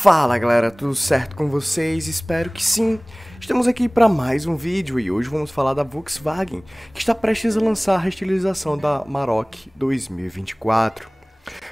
Fala galera, tudo certo com vocês? Espero que sim. Estamos aqui para mais um vídeo e hoje vamos falar da Volkswagen, que está prestes a lançar a restilização da Maroc 2024.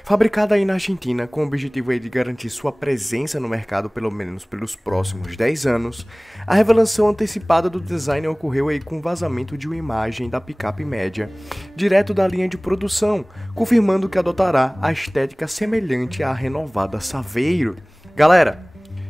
Fabricada aí na Argentina com o objetivo de garantir sua presença no mercado pelo menos pelos próximos 10 anos, a revelação antecipada do design ocorreu aí com o vazamento de uma imagem da picape média, direto da linha de produção, confirmando que adotará a estética semelhante à renovada Saveiro. Galera,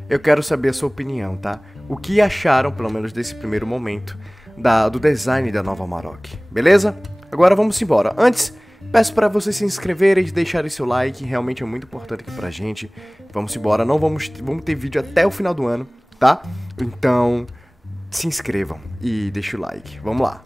eu quero saber a sua opinião, tá? O que acharam, pelo menos desse primeiro momento, da, do design da nova Maroc, beleza? Agora vamos embora. Antes, Peço para vocês se inscreverem deixarem seu like, realmente é muito importante aqui pra gente. Vamos embora, não vamos, vamos ter vídeo até o final do ano, tá? Então, se inscrevam e deixem o like. Vamos lá.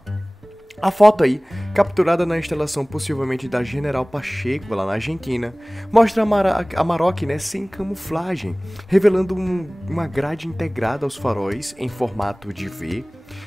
A foto aí, capturada na instalação possivelmente da General Pacheco, lá na Argentina, mostra a, Mar a Maroc né, sem camuflagem, revelando um, uma grade integrada aos faróis em formato de V,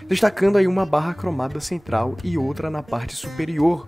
destacando aí uma barra cromada central e outra na parte superior,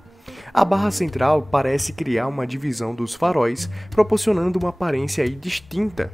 a barra central parece criar uma divisão dos faróis, proporcionando uma aparência distinta.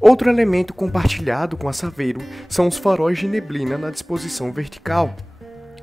Outro elemento compartilhado com a Saveiro são os faróis de neblina na disposição vertical,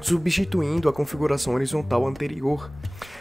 substituindo a configuração horizontal anterior.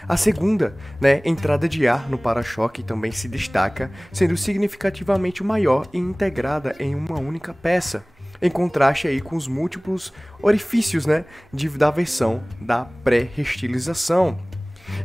A segunda, né, entrada de ar no para-choque também se destaca, sendo significativamente maior e integrada em uma única peça, em contraste aí com os múltiplos orifícios né, de, da versão da pré-restilização.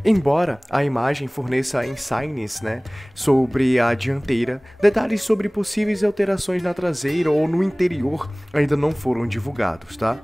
Embora a imagem forneça insights né, sobre a dianteira, detalhes sobre possíveis alterações na traseira ou no interior ainda não foram divulgados, tá?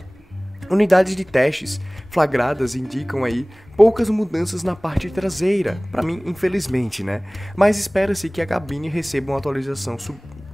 Unidades de testes flagradas indicam aí poucas mudanças na parte traseira, para mim, infelizmente, né? Mas espera-se que a cabine receba uma atualização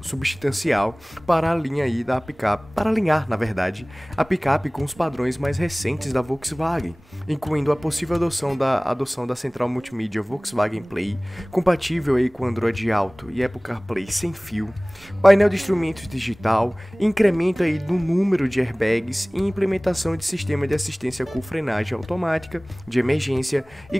substancial para a linha aí da picape, para alinhar, na verdade, a picape com os padrões mais recentes da Volkswagen, incluindo a possível adoção da adoção da central multimídia Volkswagen Play, compatível aí com Android Auto e Apple CarPlay sem fio, painel de instrumentos digital, incremento aí do número de airbags e implementação de sistema de assistência com frenagem automática, de emergência e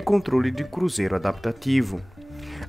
controle de cruzeiro adaptativo.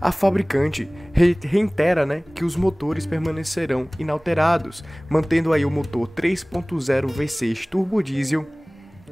A fabricante reitera né, que os motores permanecerão inalterados, mantendo aí o motor 3.0 V6 turbo diesel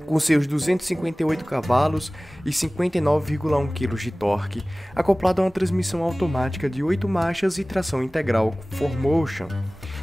com seus 258 cavalos e 59,1 kg de torque, acoplado a uma transmissão automática de 8 marchas e tração integral 4Motion.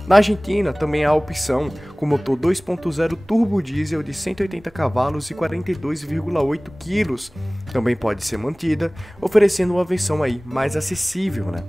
Na Argentina, também há a opção com motor 2.0 turbo diesel de 180 cavalos e 42,8 kg. Também pode ser mantida, oferecendo uma versão aí mais acessível, né?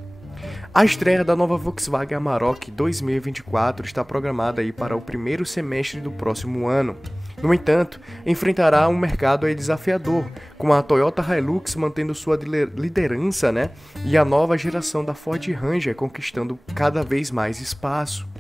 A estreia da nova Volkswagen Amarok 2024 está programada aí para o primeiro semestre do próximo ano. No entanto, enfrentará um mercado desafiador, com a Toyota Hilux mantendo sua liderança né, e a nova geração da Ford Ranger conquistando cada vez mais espaço.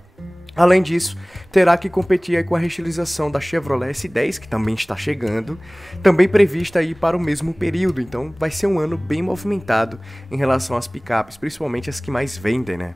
Além disso, terá que competir com a restilização da Chevrolet S10, que também está chegando, também prevista aí para o mesmo período, então vai ser um ano bem movimentado em relação às picapes, principalmente as que mais vendem, né?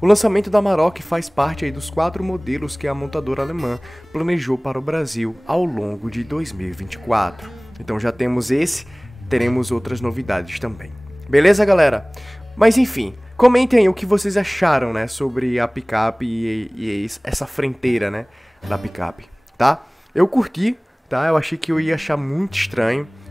O lançamento da Maroc faz parte dos quatro modelos que a montadora alemã planejou para o Brasil ao longo de 2024. Então já temos esse, teremos outras novidades também. Beleza, galera? Mas enfim, comentem o que vocês acharam, né, sobre a picape e, e essa frenteira, né, da picape, tá? Eu curti, tá? Eu achei que eu ia achar muito estranho,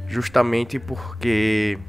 justamente porque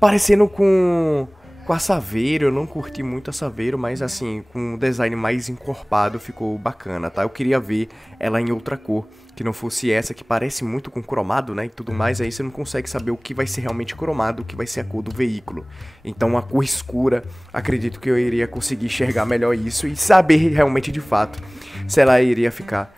parecendo com com a Saveiro, eu não curti muito a Saveiro, mas assim, com um design mais encorpado ficou bacana, tá? Eu queria ver ela em outra cor, que não fosse essa, que parece muito com cromado, né? E tudo mais, aí você não consegue saber o que vai ser realmente cromado, o que vai ser a cor do veículo. Então, a cor escura, acredito que eu iria conseguir enxergar melhor isso e saber realmente de fato se ela iria ficar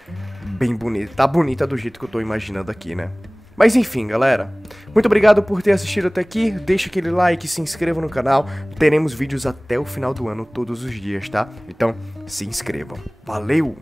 bem bonita. Tá bonita do jeito que eu tô imaginando aqui, né? Mas enfim, galera. Muito obrigado por ter assistido até aqui. Deixa aquele like, se inscreva no canal. Teremos vídeos até o final do ano todos os dias, tá? Então, se inscrevam. Valeu!